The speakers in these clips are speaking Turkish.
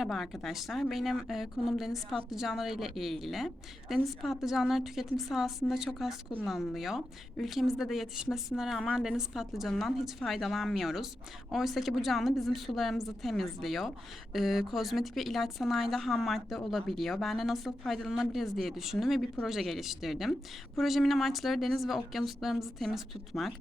Merhaba arkadaşlar. Benim e, konum deniz patlıcanları ile ilgili. Deniz patlıcanları tüketim sahasında çok az kullanılıyor. Ülkemizde de yetişmesine rağmen deniz patlıcanından hiç faydalanmıyoruz. Oysa ki bu canlı bizim sularımızı temizliyor. E, kozmetik ve ilaç sanayinde ham madde olabiliyor. Ben de nasıl faydalanabiliriz diye düşündüm ve bir proje geliştirdim. Projemin amaçları deniz ve okyanuslarımızı temiz tutmak,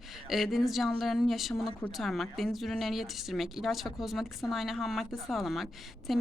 e, deniz canlılarının yaşamını kurtarmak, deniz ürünleri yetiştirmek, ilaç ve kozmetik sanayine ham madde sağlamak,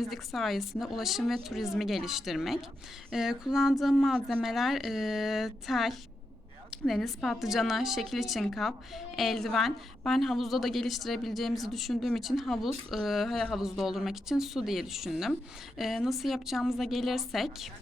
temizlik sayesinde ulaşım ve turizmi geliştirmek. Ee, kullandığım malzemeler e, tel, deniz patlıcanı, şekil için kap, eldiven. Ben havuzda da geliştirebileceğimizi düşündüğüm için havuz, e, havuz doldurmak için su diye düşündüm. E, nasıl yapacağımıza gelirsek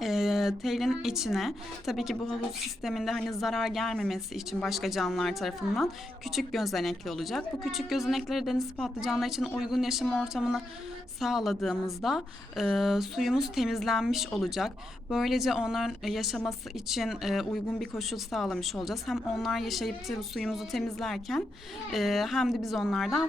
e, telin içine tabii ki bu havuz sisteminde hani zarar gelmemesi için başka canlılar tarafından küçük gözenekli olacak. Bu küçük gözenekleri deniz patlıcanları için uygun yaşam ortamını sağladığımızda e, suyumuz temizlenmiş olacak. Böylece onların yaşaması için e, uygun bir koşul sağlamış olacağız. Hem onlar yaşayıp suyumuzu temizlerken e, hem de biz onlardan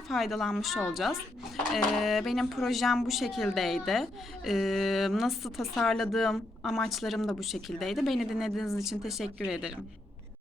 faydalanmış olacağız. E, benim projem bu şekildeydi. E, nasıl tasarladığım amaçlarım da bu şekildeydi. Beni dinlediğiniz için teşekkür ederim.